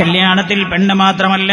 കല്യാണത്തിൽ പെണ്ണ് മാത്രമല്ല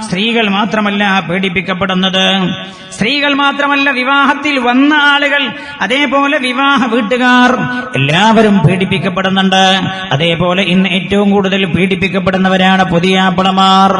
സ്ത്രീകൾ മാത്രമല്ല പേടിപ്പിക്കപ്പെടുന്നത്. സ്ത്രീകൾ മാത്രമല്ല വിവാഹത്തിൽ വന്ന ആളുകൾ അതേപോലെ വിവാഹ വീട്ടുകാർ എല്ലാവരും പീഡിപ്പിക്കപ്പെടുന്നുണ്ട് അതേപോലെ ഇന്ന് ഏറ്റവും കൂടുതൽ പീഡിപ്പിക്കപ്പെടുന്നവരാണ് പുതിയാപ്പിളമാർ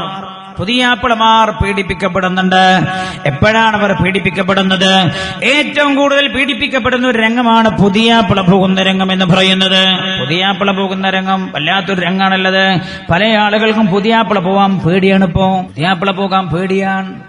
പുതിയാപ്പിളമാർ പീഡിപ്പിക്കപ്പെടുന്നുണ്ട്. എപ്പോഴാണ് അവർ പീഡിപ്പിക്കപ്പെടുന്നത്? ഏറ്റവും കൂടുതൽ പീഡിപ്പിക്കപ്പെടുന്ന ഒരു രംഗമാണ് പുതിയാപ്പിള പോകുന്ന രംഗം എന്ന് പറയുന്നത്. പുതിയാപ്പിള പോകുന്ന രംഗം വല്ലാത്തൊരു രംഗമാണല്ലത് പല ആളുകൾക്കും പുതിയാപ്പിള പോവാൻ പേടിയാണ് ഇപ്പോ. പുതിയാപ്പിള പോകാൻ പേടിയാണ്.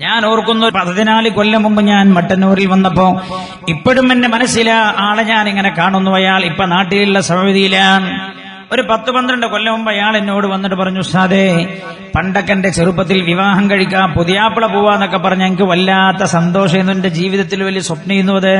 ഞാൻ ഓർക്കുന്നു പതിനാല് കൊല്ലം മുമ്പ് ഞാൻ മട്ടന്നൂരിൽ വന്നപ്പോ ഇപ്പോഴും എന്റെ മനസ്സില ആളെ ഞാൻ ഇങ്ങനെ കാണുന്നു അയാൾ ഇപ്പൊ നാട്ടിലുള്ള സമിതിയിലാണ്. ഒരു പത്ത് പന്ത്രണ്ട് കൊല്ലം മുമ്പ് അയാൾ എന്നോട് വന്നിട്ട് പറഞ്ഞു സാദേ പണ്ടൊക്കെ എന്റെ ചെറുപ്പത്തിൽ വിവാഹം കഴിക്കാം പുതിയാപ്പിള പോവാന്നൊക്കെ പറഞ്ഞ എനിക്ക് വല്ലാത്ത സന്തോഷം എന്റെ ജീവിതത്തിൽ വലിയ സ്വപ്നം ചെയ്യുന്നു അത്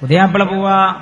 പുതിയാപ്പിള പോവാ.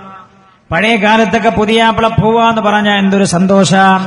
പഴയ കാലത്തൊക്കെ പുതിയാപ്പിള പോവാന്ന് പറഞ്ഞ എന്തൊരു സന്തോഷം.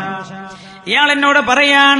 ഇയാൾ എന്നോട് പറയാൻ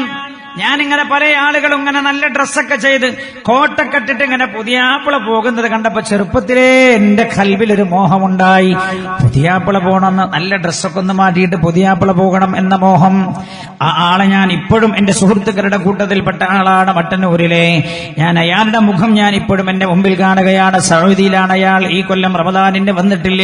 ഞാനിങ്ങനെ പല ആളുകളും ഇങ്ങനെ നല്ല ഡ്രസ്സൊക്കെ ചെയ്ത് കോട്ടൊക്കെ ഇട്ടിട്ട് ഇങ്ങനെ പുതിയാപ്പിള പോകുന്നത് കണ്ടപ്പോ ചെറുപ്പത്തിലേ എന്റെ കൽവിലൊരു മോഹമുണ്ടായി. പുതിയാപ്പിള പോകണമെന്ന് നല്ല ഡ്രസ്സൊക്കെ ഒന്ന് മാറ്റിയിട്ട് പുതിയാപ്പിള പോകണം എന്ന മോഹം. ആ ആളെ ഞാൻ ഇപ്പോഴും എന്റെ സുഹൃത്തുക്കളുടെ കൂട്ടത്തിൽപ്പെട്ട ആളാണ് മട്ടന്നൂരിലെ. ഞാൻ അയാളുടെ മുഖം ഞാൻ ഇപ്പോഴും എന്റെ മുമ്പിൽ കാണുകയാണ്. സൗദിയിലാണ് അയാൾ ഈ കൊല്ലം റമദാനിന്റെ വന്നിട്ടില്ല.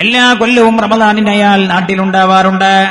എല്ലാ കൊല്ലവും റമദാനിന് അയാൾ നാട്ടിലുണ്ടാവാറുണ്ട്.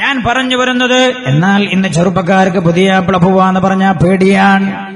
ഞാൻ പറഞ്ഞു വരുന്നത് എന്നാൽ ഇന്ന് ചെറുപ്പക്കാർക്ക് പുതിയ പ്ലഭുവാന്ന് പറഞ്ഞ പേടിയാണ്.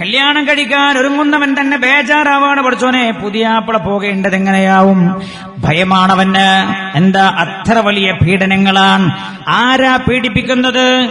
കല്യാണം കഴിക്കാൻ ഒരുങ്ങുന്നവൻ തന്നെ ബേജാറാവാണ് പഠിച്ചോനെ പുതിയ ആപ്പിള പോകേണ്ടത് എങ്ങനെയാവും? ഭയമാണവന്. എന്താ അത്ര വലിയ പീഡനങ്ങളാണ്? ആരാ പീഡിപ്പിക്കുന്നത്?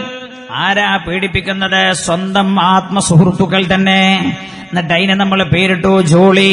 ആരാ പീഡിപ്പിക്കുന്നത്? സ്വന്തം ആത്മസുഹൃത്തുക്കൾ തന്നെ. എന്നിട്ട് അതിനെ നമ്മൾ പേരിട്ടു ജോളി.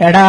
എടാ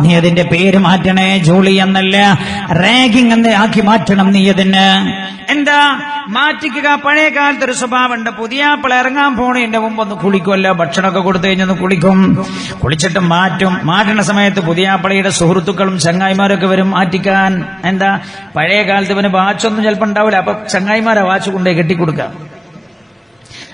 നീ അതിന്റെ പേര് മാറ്റണേ ജോളി എന്നല്ല. റാഗിംഗ് എന്ന് ആക്കി മാറ്റണം നീ അതിന്. എന്താ? മാറ്റിക്കുക. പഴയ കാലത്ത് ഒരു സ്വഭാവമുണ്ട്. പുതിയ ആപ്പിൾ ഇറങ്ങാൻ പോണേന്റെ മുമ്പ് ഒന്ന് കുളിക്കുമല്ലോ ഭക്ഷണമൊക്കെ കൊടുത്തു കഴിഞ്ഞൊന്ന് കുളിക്കും. കുളിച്ചിട്ട് മാറ്റും. മാറ്റുന്ന സമയത്ത് പുതിയ ആപ്പിളയുടെ സുഹൃത്തുക്കളും ചങ്ങായിമാരൊക്കെ വരും മാറ്റിക്കാൻ. എന്താ? പഴയ കാലത്ത് ഇവന് വാച്ചൊന്നും ചിലപ്പോൾ ഉണ്ടാവില്ല. അപ്പൊ ചങ്ങായിമാരെ വാച്ച് കൊണ്ടേ കെട്ടിക്കൊടുക്കാം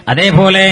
അതേപോലെ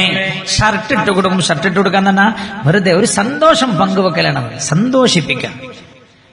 ഷർട്ട് ഇട്ട് കൊടുക്കും ഷർട്ട് ഇട്ട് കൊടുക്കാൻ തന്നെ വെറുതെ ഒരു സന്തോഷം പങ്കുവെക്കലാണ്. സന്തോഷിപ്പിക്കാം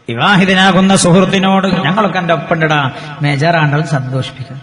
വിവാഹിതനാകുന്ന സുഹൃത്തിനോട് ഞങ്ങളൊക്കെ എന്റെ ഒപ്പണ്ടടാ. മേജറാണ്ടത് സന്തോഷിപ്പിക്കാം.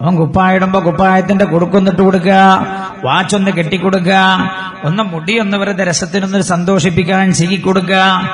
അവൻ കുപ്പായിടുമ്പോ കുപ്പായത്തിന്റെ കൊടുക്കൊന്നിട്ട് കൊടുക്കുക വാച്ചൊന്ന് കെട്ടിക്കൊടുക്കുക ഒന്ന് മുടിയൊന്ന് വെറുതെ രസത്തിനൊന്ന് സന്തോഷിപ്പിക്കാൻ കൊടുക്കുക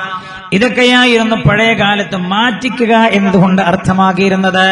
ഇതൊക്കെയായിരുന്നു പഴയ കാലത്ത് മാറ്റിക്കുക എന്നതുകൊണ്ട് അർത്ഥമാക്കിയിരുന്നത്?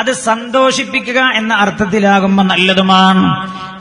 അത് സന്തോഷിപ്പിക്കുക എന്ന അർത്ഥത്തിലാകുമ്പോൾ നല്ലതുമാണ്.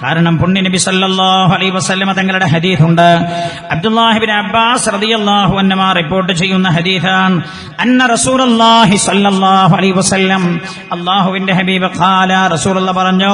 കാരണം പുണ്യ നബി സല്ലല്ലാഹു അലൈഹി വസല്ലമ തങ്ങളുടെ ഹദീസുണ്ട്. അബ്ദുല്ലാഹിബിൻ അബ്ബാസ് റളിയല്ലാഹു അന്നമാർ റിപ്പോർട്ട് ചെയ്യുന്ന ഹദീസാണ്. അന്ന റസൂലുള്ളാഹി സല്ലല്ലാഹു അലൈഹി വസല്ലം അല്ലാഹുവിന്റെ ഹബീബ് ഖാല റസൂലുള്ള പറഞ്ഞു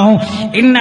ഇന്ന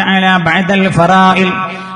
തആല ബഅദൽ ഫറാഇൽ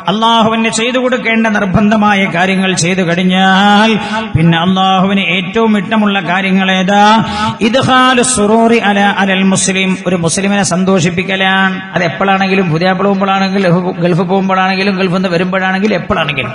അള്ളാഹുവിന് ചെയ്തു കൊടുക്കേണ്ട നിർബന്ധമായ കാര്യങ്ങൾ ചെയ്തു കഴിഞ്ഞാൽ പിന്നെ അള്ളാഹുവിന് ഏറ്റവും ഇഷ്ടമുള്ള കാര്യങ്ങൾ ഏതാ? ഇദ്ഹാലു സുറൂറി അല അലൽ മുസ്ലിം. ഒരു മുസ്ലിമിനെ സന്തോഷിപ്പിക്കലാണ്. അത് എപ്പോഴാണെങ്കിലും പുതിയ പോകുമ്പോഴാണെങ്കിലും ഗൾഫ് പോകുമ്പോഴാണെങ്കിലും ഗൾഫിൽ നിന്ന് വരുമ്പോഴാണെങ്കിലും എപ്പോഴാണെങ്കിലും.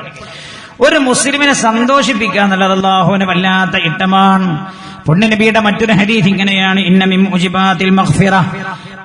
ഒരു മുസ്ലിമിനെ സന്തോഷിപ്പിക്കുക എന്നുള്ളത് അള്ളാഹുവിന് വല്ലാത്ത ഇഷ്ടമാണ്. പുണ്യനബിയുടെ മറ്റൊരു ഹരീത് ഇങ്ങനെയാണ്. ഇന്നമിം ഉജിബാത്തിൽ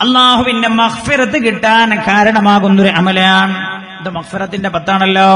അള്ളാഹുവിന്റെ മഹ്ഫിറത്ത് കിട്ടാൻ കാരണമാകുന്നൊരു അമലാണ്. ഇത് മഖ്ഫിറത്തിന്റെ പത്താണല്ലോ.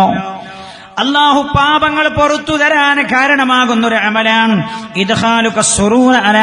അള്ളാഹു പാപങ്ങൾ പുറത്തു തരാൻ കാരണമാകുന്ന ഒരു അമലാണ് അല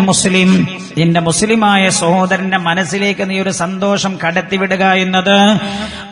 മുസ്ലിം. നിന്റെ മുസ്ലിമായ സഹോദരന്റെ മനസ്സിലേക്ക് നീ ഒരു സന്തോഷം കടത്തിവിടുക എന്നത്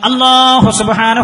അള്ളാഹു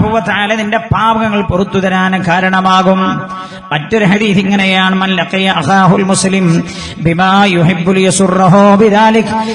വ നിന്റെ പാപങ്ങൾ പുറത്തു തരാൻ കാരണമാകും. മറ്റൊരു ഹദീസ് ഇങ്ങനെയാണ്. മുസ്ലിം ബിമാ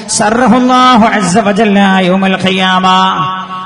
സർഹുല്ലാഹു അസ്സ യൗമൽ ഖിയാമ.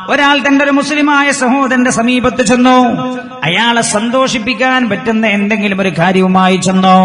ഒരാൾ തന്റെ ഒരു മുസ്ലിമായ സഹോദരന്റെ സമീപത്ത് ചെന്നു. അയാളെ സന്തോഷിപ്പിക്കാൻ പറ്റുന്ന എന്തെങ്കിലും ഒരു കാര്യവുമായി ചെന്നോ.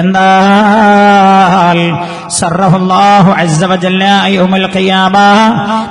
എന്നാൽ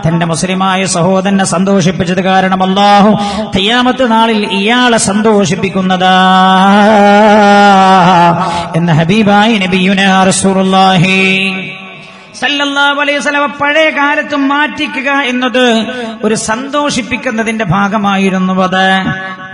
തന്റെ മുസ്ലിമായ സഹോദരനെ സന്തോഷിപ്പിച്ചത് കാരണം അള്ളാഹു ഖിയാമത്ത് നാളിൽ ഇയാളെ സന്തോഷിപ്പിക്കുന്നതാ എന്ന ഹബീബായി നബിയുനാ റസൂലുള്ളാഹി സല്ലല്ലാഹു അലൈഹി പഴയ കാലത്ത് മാറ്റിക്കുക എന്നത് ഒരു സന്തോഷിപ്പിക്കുന്നതിന്റെ ഭാഗമായിരുന്നു അത്.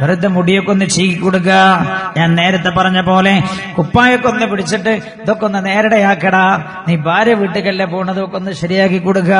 വെറുതെ മുടിയൊക്കെ ഒന്ന് ചീകി കൊടുക്കുക ഞാൻ നേരത്തെ പറഞ്ഞ പോലെ കുപ്പായൊക്കെ ഒന്ന് പിടിച്ചിട്ട് ഇതൊക്കെ ഒന്ന് നേരടെയാക്കടാ. നീ ഭാര്യ വീട്ടുകല്ലേ പോണതൊക്കെ ഒന്ന് ശരിയാക്കി കൊടുക്കുക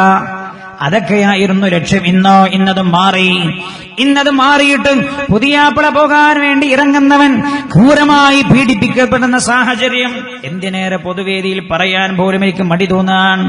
അതൊക്കെയായിരുന്നു ലക്ഷ്യം. ഇന്നോ ഇന്നത് മാറി. ഇന്നത് മാറിയിട്ട് പുതിയാപ്പിള പോകാൻ വേണ്ടി ഇറങ്ങുന്നവൻ ക്രൂരമായി പീഡിപ്പിക്കപ്പെടുന്ന സാഹചര്യം എന്തിനേറെ പൊതുവേദിയിൽ പറയാൻ പോലും എനിക്ക് മടി തോന്നാൻ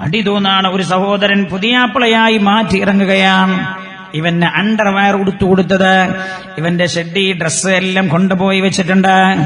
മടി തോന്നാണ് ഒരു സഹോദരൻ പുതിയാപ്പിളയായി മാറ്റി ഇറങ്ങുകയാണ്. ഇവന് അണ്ടർവയർ ഉടുത്തു കൊടുത്തത്. ഇവന്റെ ഷെഡി ഡ്രസ് എല്ലാം കൊണ്ടുപോയി വെച്ചിട്ടുണ്ട്.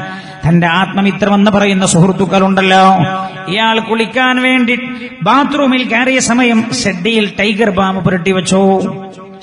തന്റെ ആത്മമിത്രമെന്ന് പറയുന്ന സുഹൃത്തുക്കളുണ്ടല്ലോ. ഇയാൾ കുളിക്കാൻ വേണ്ടി ബാത്റൂമിൽ കയറിയ സമയം ഷെഡിയിൽ ടൈഗർ ബാമ്പ് പുരട്ടി വെച്ചു.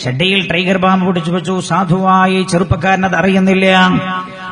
ഷെഡിയിൽ ടൈഗർ ബാമ്പ് പിടിച്ചു വെച്ചു. സാധുവായി ചെറുപ്പക്കാരനത് അറിയുന്നില്ല.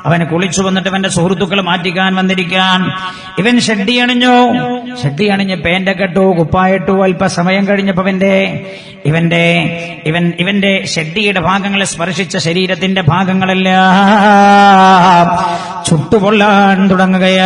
അവന് കുളിച്ചു വന്നിട്ട് അവന്റെ സുഹൃത്തുക്കൾ മാറ്റിക്കാൻ വന്നിരിക്കാൻ. ഇവൻ ഷെഡി അണിഞ്ഞു. ഷെഡി അണിഞ്ഞ് പേന്റൊക്കെ ഇട്ടു കുപ്പായിട്ടു അല്പസമയം കഴിഞ്ഞപ്പോ അവന്റെ ഇവന്റെ ഇവൻ ഇവന്റെ ഷെഡ്ഡിയുടെ ഭാഗങ്ങളെ സ്പർശിച്ച ശരീരത്തിന്റെ ഭാഗങ്ങളെല്ലാം ചുട്ടുപൊള്ളാൻ തുടങ്ങുകയാണ്.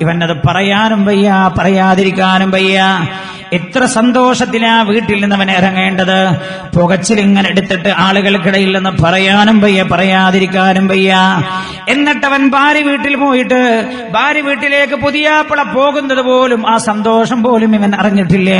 ഇവനത് പറയാനും വയ്യ പറയാതിരിക്കാനും വയ്യ. എത്ര സന്തോഷത്തിലാ വീട്ടിൽ നിന്ന് അവൻ ഇറങ്ങേണ്ടത്? പുകച്ചിലിങ്ങനെ എടുത്തിട്ട് ആളുകൾക്കിടയിൽ നിന്ന് പറയാനും വയ്യ പറയാതിരിക്കാനും വയ്യ. എന്നിട്ടവൻ ഭാര്യ വീട്ടിൽ പോയിട്ട് ഭാര്യ വീട്ടിലേക്ക് പുതിയാപ്പിള പോകുന്നത് പോലും ആ സന്തോഷം പോലും ഇവൻ അറിഞ്ഞിട്ടില്ല.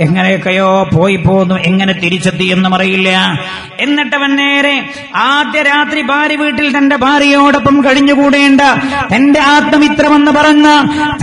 എങ്ങനെയൊക്കെയോ പോയി പോന്നു എങ്ങനെ തിരിച്ചെത്തി എന്നും അറിയില്ല. എന്നിട്ടവൻ നേരെ ആദ്യ രാത്രി ഭാര്യ വീട്ടിൽ തന്റെ ഭാര്യയോടൊപ്പം കഴിഞ്ഞുകൂടേണ്ട തന്റെ ആത്മമിത്രമെന്ന് പറഞ്ഞ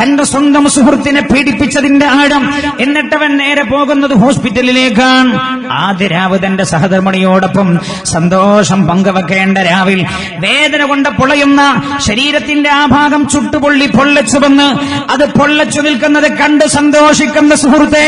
തന്റെ സ്വന്തം സുഹൃത്തിനെ പീഡിപ്പിച്ചതിന്റെ ആഴം എന്നിട്ടവൻ നേരെ പോകുന്നത് ഹോസ്പിറ്റലിലേക്കാണ്. ആദ്യ രാവ് തന്റെ സഹധർമ്മിണിയോടൊപ്പം സന്തോഷം പങ്കുവെക്കേണ്ട രാവിൽ വേദന കൊണ്ട് പൊളയുന്ന ശരീരത്തിന്റെ ആ ഭാഗം ചുട്ടുപൊള്ളി പൊള്ളച്ചു വന്ന് അത് പൊള്ളച്ചു നിൽക്കുന്നത് കണ്ട് സന്തോഷിക്കുന്ന സുഹൃത്തെ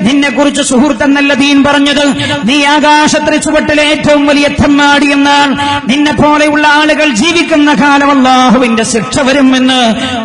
നിന്നെ കുറിച്ച് സുഹൃത്തെന്നല്ല ദീൻ പറഞ്ഞത്. നീ ആകാശത്തിന് ചുവട്ടിലെ ഏറ്റവും വലിയ തെമ്മാടി എന്നാൽ നിന്നെ പോലെയുള്ള ആളുകൾ ജീവിക്കുന്ന കാലം അള്ളാഹുവിന്റെ ശിക്ഷ വരുമെന്ന്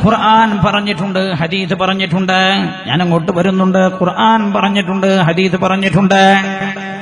ഖുർആൻ പറഞ്ഞിട്ടുണ്ട് ഹദീദ് പറഞ്ഞിട്ടുണ്ട്. ഞാൻ അങ്ങോട്ട് വരുന്നുണ്ട്. ഖുർആൻ പറഞ്ഞിട്ടുണ്ട് ഹദീദ് പറഞ്ഞിട്ടുണ്ട്.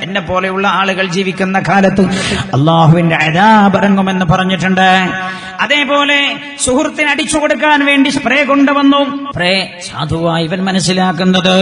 എന്നെ പോലെയുള്ള ആളുകൾ ജീവിക്കുന്ന കാലത്ത് അള്ളാഹുവിന്റെ അരാബറങ്ങുമെന്ന് പറഞ്ഞിട്ടുണ്ട്. അതേപോലെ സുഹൃത്തിന് അടിച്ചു കൊടുക്കാൻ വേണ്ടി സ്പ്രേ കൊണ്ടുവന്നു. സ്പ്രേ സാധുവായി ഇവൻ മനസ്സിലാക്കുന്നത്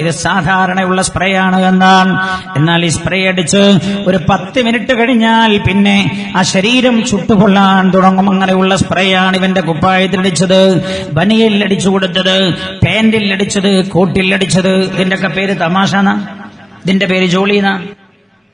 ഇത് സാധാരണയുള്ള സ്പ്രേ ആണ് എന്നാണ് എന്നാൽ ഈ സ്പ്രേ അടിച്ച് ഒരു പത്ത് മിനിറ്റ് കഴിഞ്ഞാൽ പിന്നെ ആ ശരീരം ചുട്ടുകൊള്ളാൻ തുടങ്ങും. അങ്ങനെയുള്ള സ്പ്രേ ആണ് ഇവന്റെ കുപ്പായത്തിലടിച്ചത് ബനിയിൽ അടിച്ചു കൊടുത്തത് കോട്ടിൽ അടിച്ചത്. ഇതിന്റെയൊക്കെ പേര് തമാശന ഇതിന്റെ പേര് ജോളിന.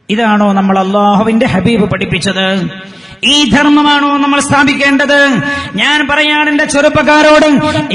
ഇതാണോ നമ്മൾ അള്ളാഹുവിന്റെ ഹബീബ് പഠിപ്പിച്ചത്? ഈ ധർമ്മമാണോ നമ്മൾ സ്ഥാപിക്കേണ്ടത്? ഞാൻ പറയാണ് എന്റെ ചെറുപ്പക്കാരോട്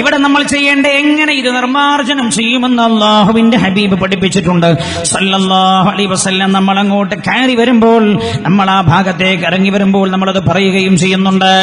ഇവിടെ നമ്മൾ ചെയ്യേണ്ട എങ്ങനെ ഇത് നിർമ്മാർജനം ചെയ്യുമെന്ന് അള്ളാഹുവിന്റെ ഹബീബ് പഠിപ്പിച്ചിട്ടുണ്ട്. സല്ലല്ലാഹു അലൈഹി വസല്ലം നമ്മൾ അങ്ങോട്ട് കയറി വരുമ്പോൾ നമ്മൾ ആ ഭാഗത്തേക്ക് ഇറങ്ങി വരുമ്പോൾ നമ്മളത് പറയുകയും ചെയ്യുന്നുണ്ട്.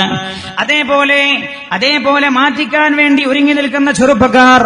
അതേപോലെ അതേപോലെ മാറ്റിക്കാൻ വേണ്ടി ഒരുങ്ങി നിൽക്കുന്ന ചെറുപ്പക്കാർ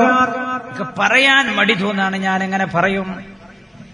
പറയാൻ മടി തോന്നാണ് ഞാൻ എങ്ങനെ പറയും.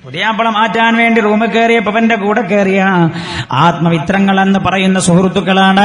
പുതിയാപ്പള മാറ്റാൻ വേണ്ടി റൂമിൽ കയറിയ പവന്റെ കൂടെ കയറിയ ആത്മമിത്രങ്ങൾ എന്ന് പറയുന്ന സുഹൃത്തുക്കളാണ്.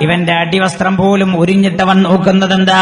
ഇവന്റെ അടിവസ്ത്രം പോലും ഉരിഞ്ഞിട്ടവൻ നോക്കുന്നത് എന്താ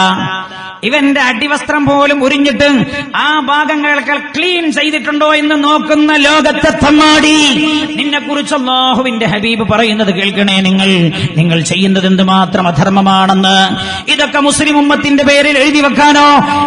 ഇവന്റെ അടിവസ്ത്രം പോലും ഉരിഞ്ഞിട്ട് ആ ഭാഗങ്ങളൊക്കെ ക്ലീൻ ചെയ്തിട്ടുണ്ടോ എന്ന് നോക്കുന്ന ലോകത്തെ തമ്മാടി. നിന്നെ കുറിച്ച് അള്ളാഹുവിന്റെ ഹബീബ് പറയുന്നത് കേൾക്കണേ നിങ്ങൾ. നിങ്ങൾ ചെയ്യുന്നത് എന്തുമാത്രം അധർമ്മമാണെന്ന്. ഇതൊക്കെ മുസ്ലിം ഉമ്മത്തിന്റെ പേരിൽ എഴുതി വെക്കാനോ?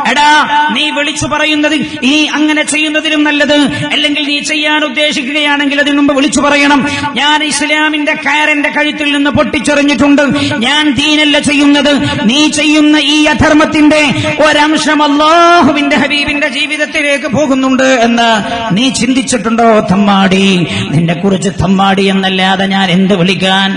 എടാ നീ വിളിച്ചു പറയുന്നത് ഈ അങ്ങനെ ചെയ്യുന്നതിലും നല്ലത്. അല്ലെങ്കിൽ നീ ചെയ്യാൻ ഉദ്ദേശിക്കുകയാണെങ്കിൽ അതിനു മുമ്പ് വിളിച്ചു പറയണം. ഞാൻ ഇസ്ലാമിന്റെ കയറിന്റെ കഴുത്തിൽ നിന്ന് പൊട്ടിച്ചെറിഞ്ഞിട്ടുണ്ട്. ഞാൻ ദീനല്ല ചെയ്യുന്നത്. നീ ചെയ്യുന്ന ഈ അധർമ്മത്തിന്റെ ഒരംശം അള്ളാഹുവിന്റെ ഹബീബിന്റെ ജീവിതത്തിലേക്ക് പോകുന്നുണ്ട് എന്ന് നീ ചിന്തിച്ചിട്ടുണ്ടോ തമ്മാടി? നിന്നെ കുറിച്ച് തമ്മാടി എന്നല്ലാതെ ഞാൻ എന്ത് വിളിക്കാൻ?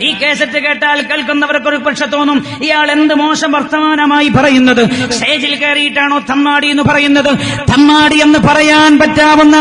ഈ കേസറ്റ് കേട്ടാൽ കേൾക്കുന്നവർക്ക് ഒരു പക്ഷെ തോന്നും ഇയാൾ എന്ത് മോശം വർത്തമാനമായി പറയുന്നത്? സ്റ്റേജിൽ കയറിയിട്ടാണോ തമ്മാടി എന്ന് പറയുന്നത്? തമ്മാടി എന്ന് പറയാൻ പറ്റാവുന്ന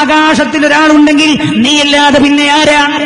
ആകാശത്തിൽ ഒരാളുണ്ടെങ്കിൽ നീയല്ലാതെ പിന്നെ ആരാണ്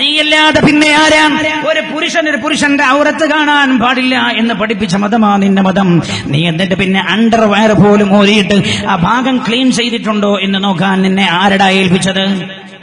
നീയല്ലാതെ പിന്നെ ആരാ? ഒരു പുരുഷൻ ഒരു പുരുഷന്റെ ഔറത്ത് കാണാൻ പാടില്ല എന്ന് പഠിപ്പിച്ച മതമാ നിന്റെ മതം. നീ എന്നിട്ട് പിന്നെ അണ്ടർ വയർ പോലും ഓരിയിട്ട് ആ ഭാഗം ക്ലീൻ ചെയ്തിട്ടുണ്ടോ എന്ന് നോക്കാൻ നിന്നെ ആരടാ ഏൽപ്പിച്ചത്?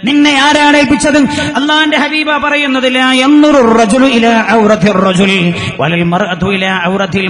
നിന്നെ ആരാണ് ഏൽപ്പിച്ചത്? അള്ളാന്റെ ഹബീബ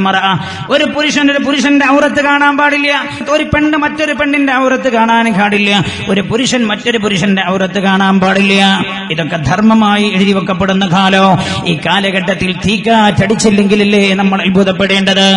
മർഅ. ഒരു പുരുഷൻ ഒരു പുരുഷന്റെ ഔറത്ത് കാണാൻ പാടില്ല ഒരു പെണ്ണ് മറ്റൊരു പെണ്ണിന്റെ ഔറത്ത് കാണാൻ പാടില്ല ഒരു പുരുഷൻ മറ്റൊരു പുരുഷന്റെ ഔറത്ത് കാണാൻ പാടില്ല. ഇതൊക്കെ ധർമ്മമായി എഴുതി വെക്കപ്പെടുന്ന കാലോ. ഈ കാലഘട്ടത്തിൽ തീക്കാറ്റടിച്ചില്ലെങ്കിലല്ലേ നമ്മൾ അത്ഭുതപ്പെടേണ്ടത്?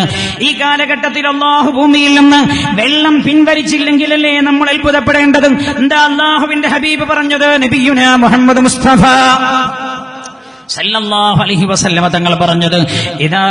ഈ കാലഘട്ടത്തിൽ അള്ളാഹു ഭൂമിയിൽ നിന്ന് വെള്ളം പിൻവലിച്ചില്ലെങ്കിലല്ലേ നമ്മൾ അത്ഭുതപ്പെടേണ്ടത്? എന്താ അള്ളാഹുവിന്റെ ഹബീബ് പറഞ്ഞത്? നബിയുന മുഹമ്മദ് മുസ്തഫ. സല്ലല്ലാഹു അലൈഹി വസല്ലമ തങ്ങൾ പറഞ്ഞത് ഇദാ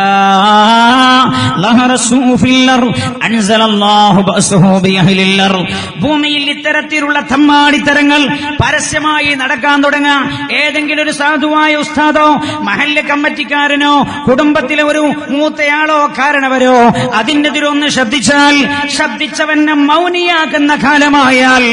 ഭൂമിയിൽ ഇത്തരത്തിലുള്ള തമ്മാടിത്തരങ്ങൾ പരസ്യമായി നടക്കാൻ തുടങ്ങാം. ഏതെങ്കിലും ഒരു സാധുവായ ഉസ്താദോ മഹല്ല കമ്മറ്റിക്കാരനോ കുടുംബത്തിലെ ഒരു മൂത്തയാളോ കാരണവരോ അതിനെതിരൊന്ന് ശബ്ദിച്ചാൽ ശബ്ദിച്ചവനെ മൗനിയാക്കുന്ന കാലമായാൽ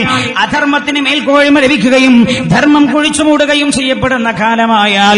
അധർമ്മത്തിന് മേൽക്കോയ്മ ലഭിക്കുകയും ധർമ്മം കുഴിച്ചു മൂടുകയും ചെയ്യപ്പെടുന്ന കാലമായാൽ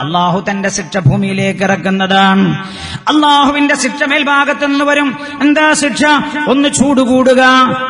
അള്ളാഹു തന്റെ ശിക്ഷ ഭൂമിയിലേക്ക് ഇറക്കുന്നതാണ്. അള്ളാഹുവിന്റെ ശിക്ഷ മേൽഭാഗത്ത് നിന്ന് വരും. എന്താ ശിക്ഷ? ഒന്ന് ചൂട് കൂടുക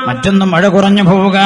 മറ്റൊന്ന് മഴ കുറഞ്ഞു പോവുക.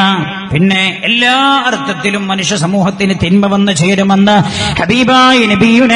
പിന്നെ എല്ലാ അർത്ഥത്തിലും മനുഷ്യ സമൂഹത്തിന് തിന്മ വന്ന് ചേരുമെന്ന് ഹബീബായി നബിയുന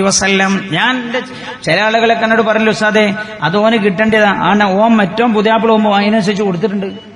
വസല്ലം. ഞാൻ ചില ആളുകളെ എന്നോട് പറഞ്ഞു സാദേ അത് ഓന് കിട്ടേണ്ടതാ ആണ് ഓം മറ്റോ പുതിയാപ്പിളോമ്പോ അതിനനുസരിച്ച് കൊടുത്തിട്ടുണ്ട്.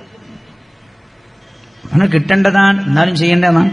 അവന് കിട്ടേണ്ടതാണ്. എന്നാലും ചെയ്യേണ്ടതാണ്.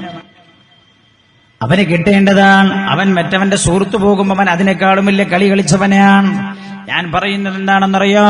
അവന് കിട്ടേണ്ടതാണ്. അവൻ മറ്റവന്റെ സുഹൃത്തു പോകുമ്പോൾ അവൻ അതിനേക്കാളും വലിയ കളി കളിച്ചവനാണ്. ഞാൻ പറയുന്നത് എന്താണെന്നറിയോ?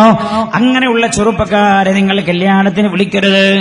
അങ്ങനെയുള്ള ചെറുപ്പക്കാരെ നിങ്ങൾ കല്യാണത്തിന് വിളിക്കരുത്.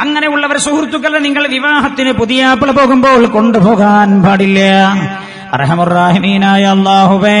അങ്ങനെയുള്ളവർ സുഹൃത്തുക്കളെ നിങ്ങൾ വിവാഹത്തിന് പുതിയ പോകുമ്പോൾ കൊണ്ടുപോകാൻ പാടില്ല. അർഹമുറാഹിമീനായ അള്ളാഹുവേ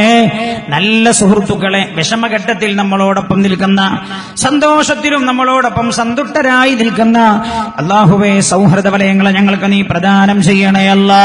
നല്ല സുഹൃത്തുക്കളെ വിഷമഘട്ടത്തിൽ നമ്മളോടൊപ്പം നിൽക്കുന്ന സന്തോഷത്തിലും നമ്മളോടൊപ്പം സന്തുഷ്ടരായി നിൽക്കുന്ന അള്ളാഹുവേ സൗഹൃദ വലയങ്ങളെ ഞങ്ങൾക്ക് നീ പ്രദാനം ചെയ്യണേ അല്ലാ.